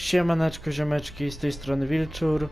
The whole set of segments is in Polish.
Siemaneczko ziomeczki, z tej strony Wilczur.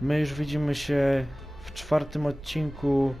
My już widzimy się w czwartym odcinku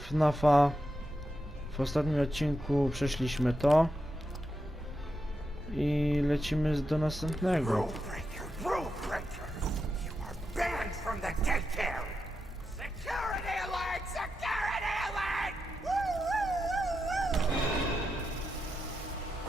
FNAFa. W ostatnim odcinku przeszliśmy to. I lecimy do następnego.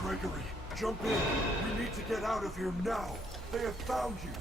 Gregory, jump in. We need to get out of here now. They have found you.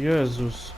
Jezus.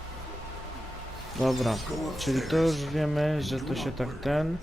Dobra, czyli to już wiemy, że to się tak ten.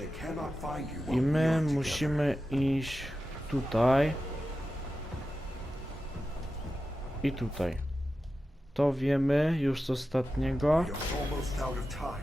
I my musimy iść tutaj. I tutaj. To wiemy już z ostatniego.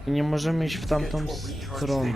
I nie możemy iść w tamtą stronę.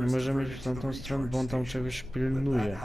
Nie możemy iść the tamtą stronę, bo on tam czegoś pilnuje.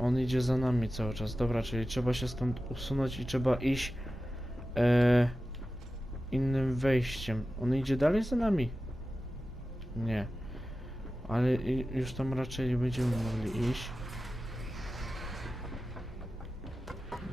On idzie za nami cały czas. Dobra, czyli trzeba się stąd usunąć i trzeba iść e, innym wejściem. On idzie dalej za nami? Nie. Ale już tam raczej nie będziemy mogli iść.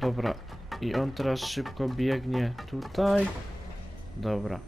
Dobra. I on teraz szybko biegnie tutaj. Dobra.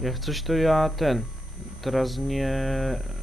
Jak coś to ja ten. Teraz nie,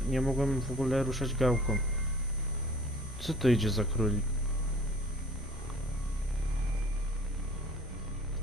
nie mogłem w ogóle ruszać gałką. Co to idzie za królik?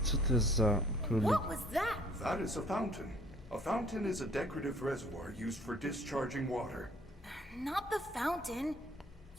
Co to jest za królik? That is a fountain. A fountain is a decorative reservoir used for discharging water. Not the fountain.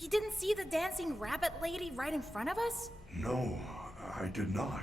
You didn't see the dancing rabbit lady right in front of us? No, I did not.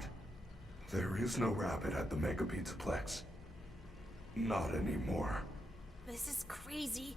There is no rabbit at the Mega Pizzaplex. Not anymore. This is crazy.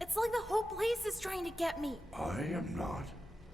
It's like the whole place is trying to get me. I am not.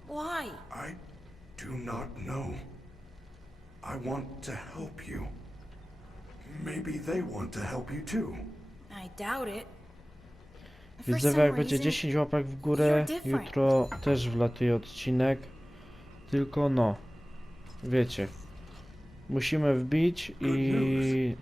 Why? I do not know. I want to help you. Maybe they want to help you too. I doubt it. Widzowie, jak będzie reason, 10 łapek w górę, jutro też wlatuje odcinek. Tylko no, wiecie, musimy wbić i...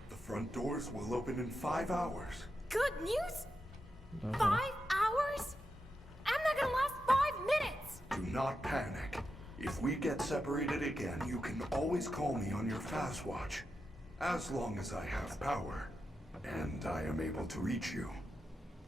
Good news? Dobra. Five hours? I'm not gonna last five minutes! Do not panic. If we get separated again, you can always call me on your fast watch. As long as I have power. And I am able to reach you.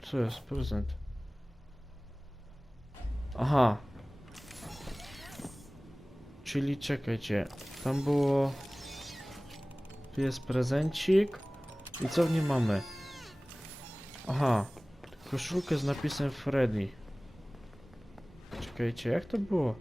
Co jest? Prezent. Aha. Czyli czekajcie, tam było... Tu jest prezencik. I co w nim mamy? Aha. Koszulkę z napisem Freddy. Czekajcie, jak to było?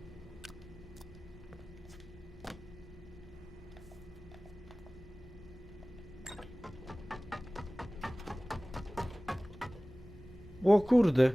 O kurde.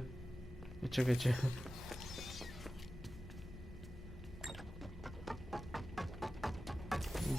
Czekajcie.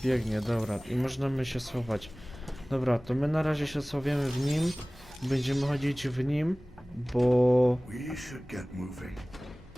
Biegnie, dobra. I możemy się schować. Dobra, to my na razie się schowiemy w nim. Będziemy chodzić w nim, bo... We should get moving.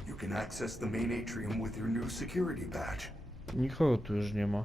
You can access the main atrium with your new security badge. Nikogo tu już nie ma.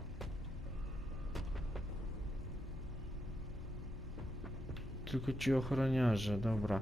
Tylko ci ochroniarze, dobra.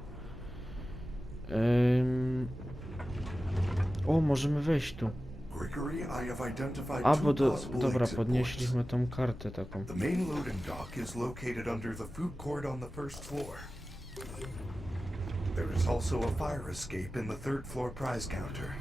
Ym... O, możemy wejść tu. Gregory, I have identified A, bo do, dobra, podnieśliśmy tą kartę taką. The main loading dock is located under the food court on the first floor. There is also a fire escape in the third floor prize counter.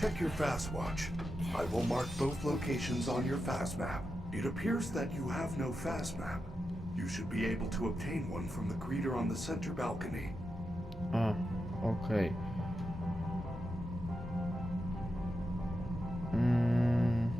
Check your fast watch. I will mark both locations on your fast map. It appears that you have no fast map. You should be able to obtain one from the greeter on the center balcony. A, okej. Mm.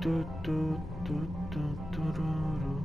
Tu, tu, tu, tu, tururu.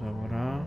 Dobra.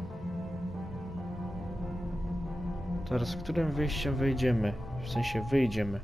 Teraz którym wyjściem wejdziemy? W sensie wyjdziemy.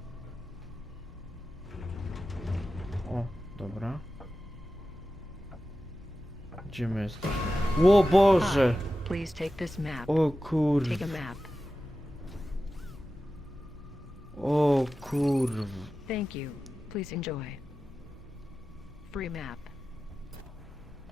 O, dobra. Gdzie my jesteśmy? O Boże! O kur... Take a map. kurw. Thank you. Please enjoy. Free map.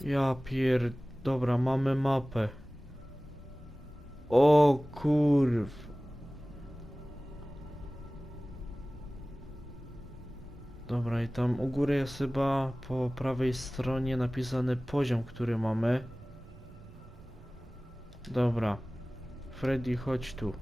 Ja pier... Dobra, mamy mapę. O kurw. Dobra, i tam u góry jest chyba po prawej stronie napisany poziom, który mamy. Dobra. Freddy, chodź tu.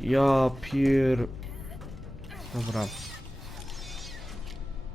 Ja pier... Dobra.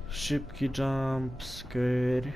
Szybki jump scare.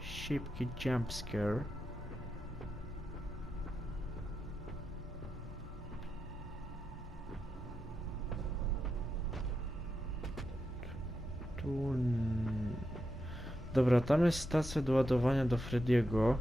Szybki jump scare. Tu... Dobra, tam jest stacja do ładowania do Frediego.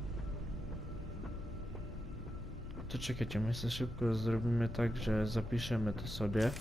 To czekajcie, my sobie szybko zrobimy tak, że zapiszemy to sobie.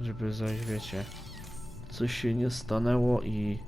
Żeby zaś wiecie, coś się nie stanęło i...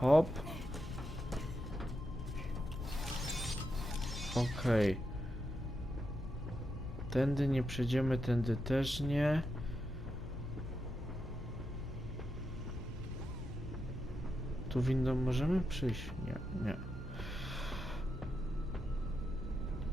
Hop. Okej. Tędy nie przejdziemy, tędy też nie. Tu windą możemy przyjść? Nie, nie.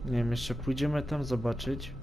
Nie wiem, jeszcze pójdziemy tam zobaczyć.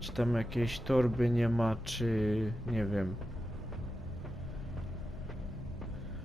Czy tam jakiejś torby nie ma, czy nie wiem.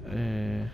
Yy...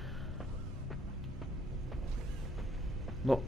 No,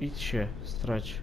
idź się, strać.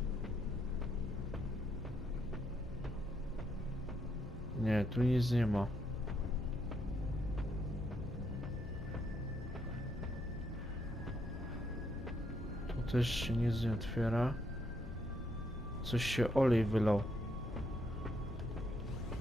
Nie, tu nic nie ma. Tu też się nic nie otwiera. Coś się olej wylał.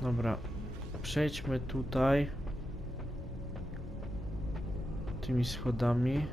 Dobra, przejdźmy tutaj. Tymi schodami.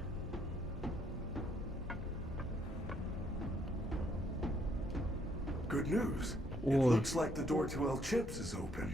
News. It Oj. looks like the door to El Chips is open.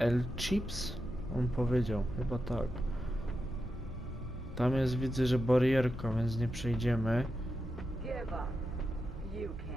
El Chips? On powiedział, chyba tak. Tam jest, widzę, że barierka, więc nie przejdziemy. Give up. You can't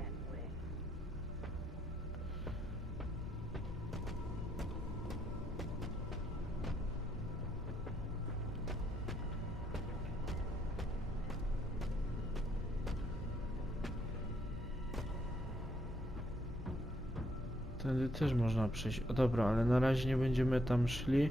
Tędy też można przejść. O, dobra, ale na razie nie będziemy tam szli,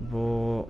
bo...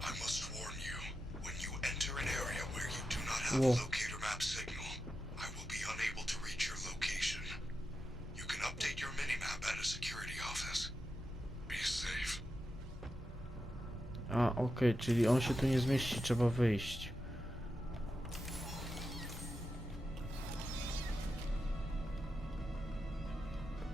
I must warn you, when you enter an area where you do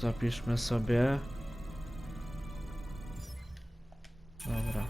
Zapiszmy sobie. Dobra.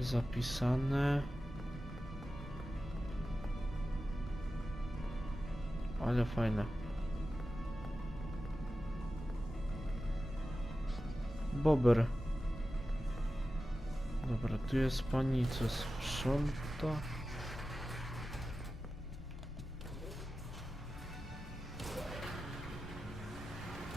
Zapisane. Ale fajne. Bober. Dobra, tu jest pani, co sprząta.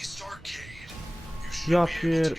East Arcade. You should Ja pier-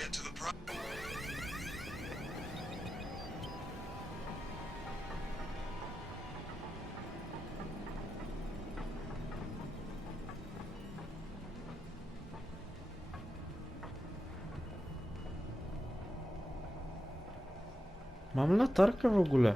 Mam latarkę w ogóle.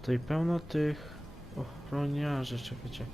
Tutaj pełno tych ochroniarzy, czekajcie.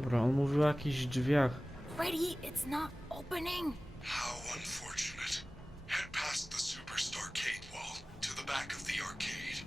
Dobra, on mówił o jakichś drzwiach. Freddy, it's not opening. How unfortunate. Head past the superstarcade wall to the back of the arcade.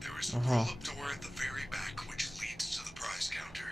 There is a Uh-huh. roll-up door at the very back which leads to the prize counter.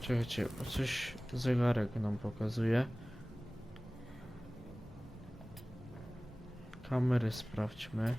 Czekajcie, bo coś zegarek nam pokazuje. Kamery sprawdźmy.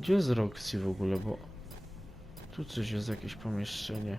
Gdzie jest Roxy w ogóle, bo tu coś jest, jakieś pomieszczenie.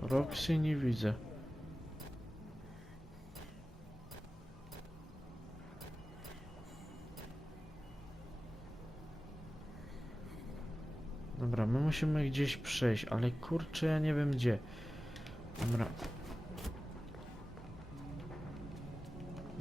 Roxy nie widzę. Dobra, my musimy gdzieś przejść, ale kurczę, ja nie wiem gdzie. Dobra.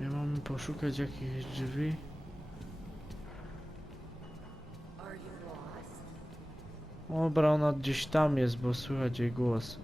My mamy poszukać jakichś drzwi. Dobra, ona gdzieś tam jest, bo słychać jej głos.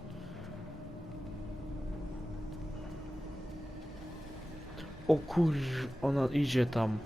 O kur... ona idzie tam.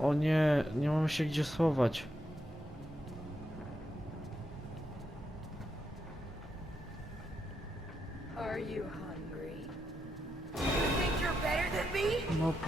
O nie, nie mamy się gdzie schować.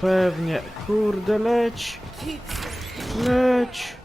Pewnie. Kurde, leć! Leć!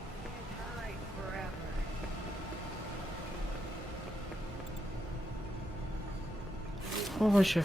Chowaj się.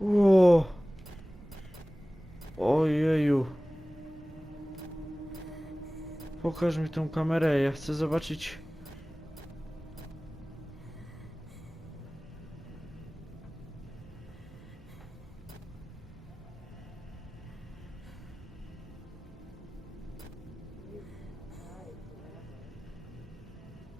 Ło. Ojeju. Pokaż mi tą kamerę, ja chcę zobaczyć.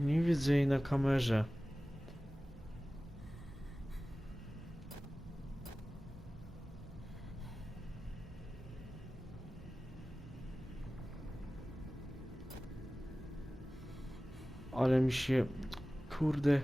Nie widzę jej na kamerze. Ale mi się... Kurde...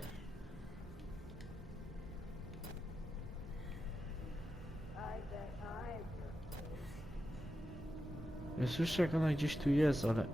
Ja słyszę jak ona gdzieś tu jest, ale...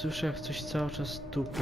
Słyszę jak coś cały czas tupie.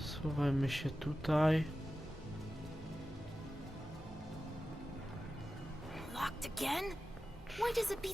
Schowajmy się tutaj.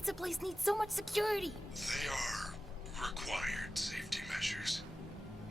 Pizza place need so much security? They are required safety measures.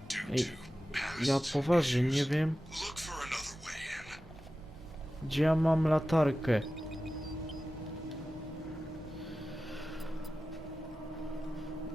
Due Ej, to past Ja poważnie nie issues. wiem, Look for another way in. gdzie ja mam latarkę.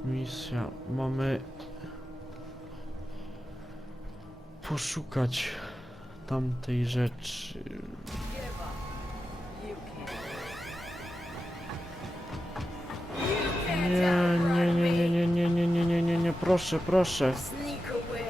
Misja. Mamy poszukać tamtej rzeczy. Can't. Nie, nie, nie, nie, nie, nie, nie, nie, nie, nie, nie, proszę, proszę. Sneak away.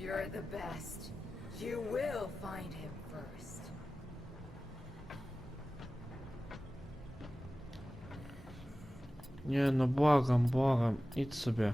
You're the best. You will find him first. Nie no, błagam, błagam. Idź sobie.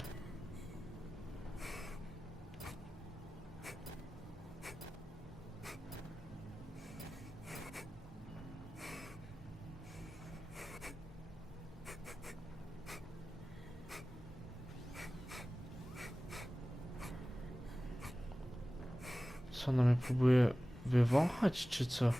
Co ona mnie próbuje wywąchać, czy co?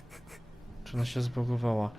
Czy ona się zbogowała?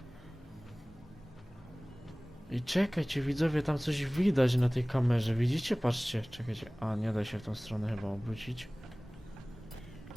I czekajcie, widzowie, tam coś widać na tej kamerze. Widzicie? Patrzcie, czekajcie. A, nie da się w tą stronę chyba obrócić.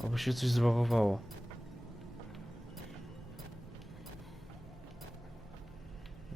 Albo się coś zbagowało.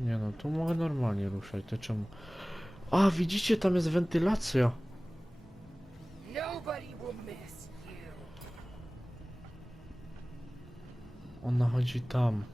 Nie no, tu mogę normalnie ruszać, to czemu? A, widzicie, tam jest wentylacja. Nobody will miss you. Ona chodzi tam.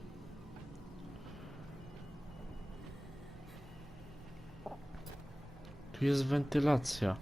Tu jest wentylacja.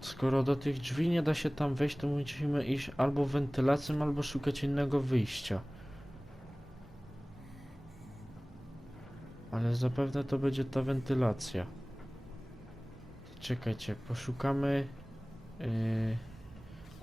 Skoro do tych drzwi nie da się tam wejść, to musimy iść albo wentylacją, albo szukać innego wyjścia. Ale zapewne to będzie ta wentylacja. Czekajcie, poszukamy. Yy,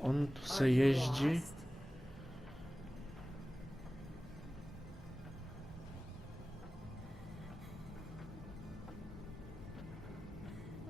on tu se jeździ.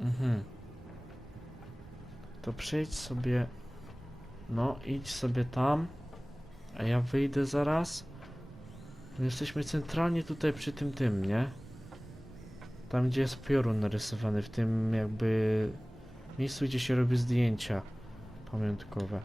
Mhm. To przejdź sobie. No, idź sobie tam. A ja wyjdę zaraz. My jesteśmy centralnie tutaj przy tym tym, nie? Tam gdzie jest piorun narysowany, w tym jakby miejscu, gdzie się robi zdjęcia pamiątkowe.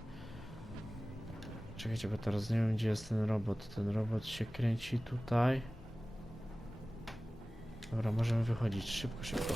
Czekajcie, bo teraz nie wiem gdzie jest ten robot. Ten robot się kręci tutaj. Dobra, możemy wychodzić. Szybko, szybko.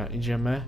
Dobra, idziemy.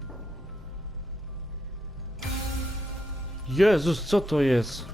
Jezus, co to jest?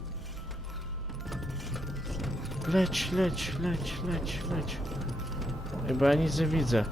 Leć, leć, leć, leć, leć. Chyba ja nic nie widzę.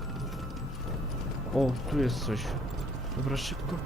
O, tu jest coś. Dobra, szybko.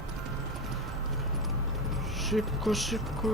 Szybko, szybko.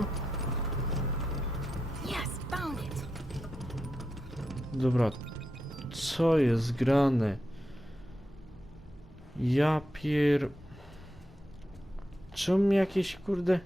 Dobra. Co jest grane? Ja pier... Czemu jakieś kurde...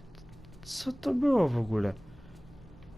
Co to było w ogóle?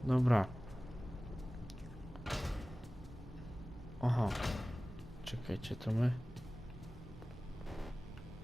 Dobra. Aha. Czekajcie, to my...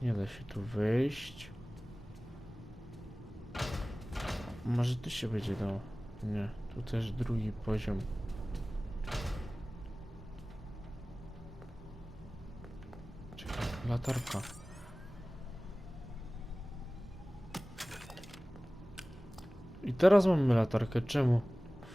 Nie da się tu wyjść. Może tu się będzie dało. Nie, tu też drugi poziom. Latarka. I teraz mamy latarkę. Czemu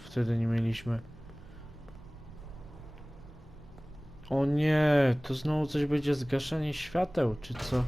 wtedy nie mieliśmy? O nie, to znowu coś będzie zgaszenie świateł, czy co?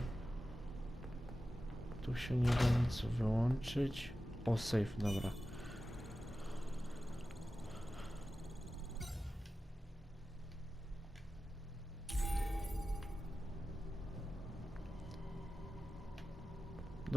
Tu się nie da nic wyłączyć. O, safe, dobra.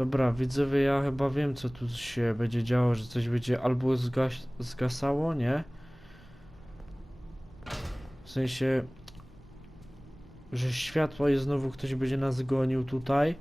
Dobra, widzowie, ja chyba wiem co tu się będzie działo, że coś będzie albo zgas zgasało, nie? W sensie, że światło i znowu ktoś będzie nas gonił tutaj.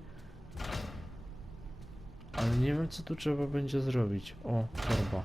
Ale nie wiem co tu trzeba będzie zrobić. O, torba.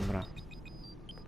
Dobra.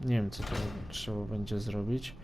Nie wiem co tu trzeba będzie zrobić.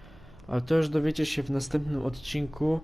Ale to już dowiecie się w następnym odcinku.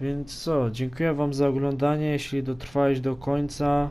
Więc co, dziękuję wam za oglądanie. Jeśli dotrwałeś do końca,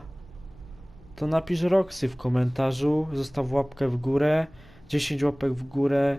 to napisz Roxy w komentarzu. Zostaw łapkę w górę. 10 łapek w górę.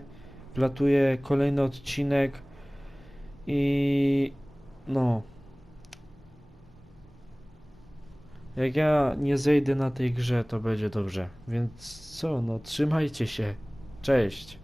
Wlatuje kolejny odcinek. I no. Jak ja nie zejdę na tej grze, to będzie dobrze. Więc co, no trzymajcie się. Cześć.